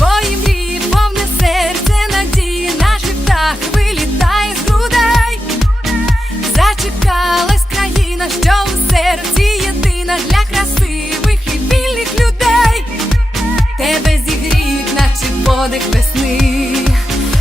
Твої мрії, повне серце надії, наш птах вилітає з грудей, зачекалась країна, що в серці єдина для красивих і вільних людей, тебе зігрів, наче подих весни,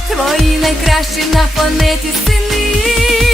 твої найкращі на планеті сини.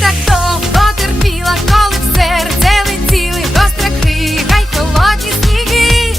Так довго коли серце летіли гостра крига й холодні сніги,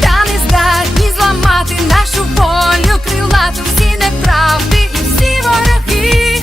та не здатні зламати нашу волю крилату всі неправди всі вороги.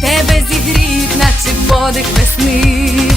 Тебе зігріють, наче подих весни,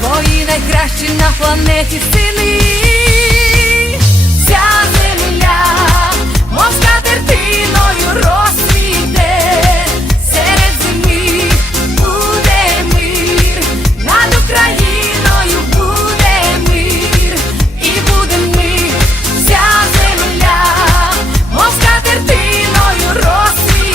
твої найкращі на планеті сини.